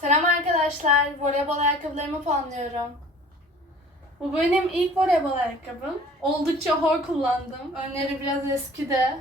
Selam arkadaşlar. Voleybol ayakkabılarımı puanlıyorum. Bu benim ilk voleybol ayakkabım. Oldukça hor kullandım. Önleri biraz eski de.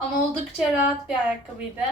Ama oldukça rahat bir ayakkabıydı.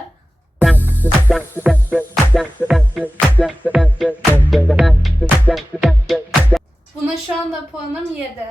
Buna şu anda puanım 7.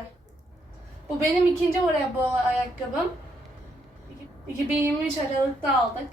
Bu benim ikinci voleybol ayakkabım. 2023 Aralık'ta aldık.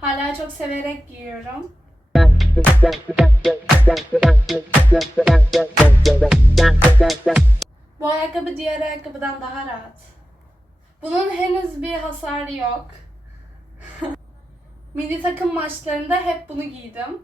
Hala çok severek giyiyorum. Bu ayakkabı diğer ayakkabıdan daha rahat. Bunun henüz bir hasarı yok. Milli takım maçlarında hep bunu giydim.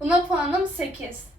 Buna puanım 8.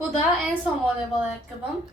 Bu da en son voleybol ayakkabım.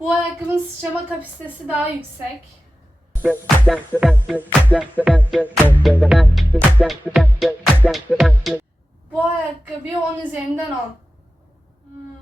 Bu ayakkabının sıçrama kapasitesi daha yüksek. Bu ayakkabıya 10 üzerinden 10. Hmm.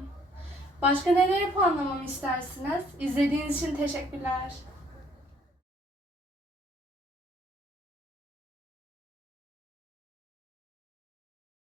Başka neleri puanlamamı istersiniz? İzlediğiniz için teşekkürler.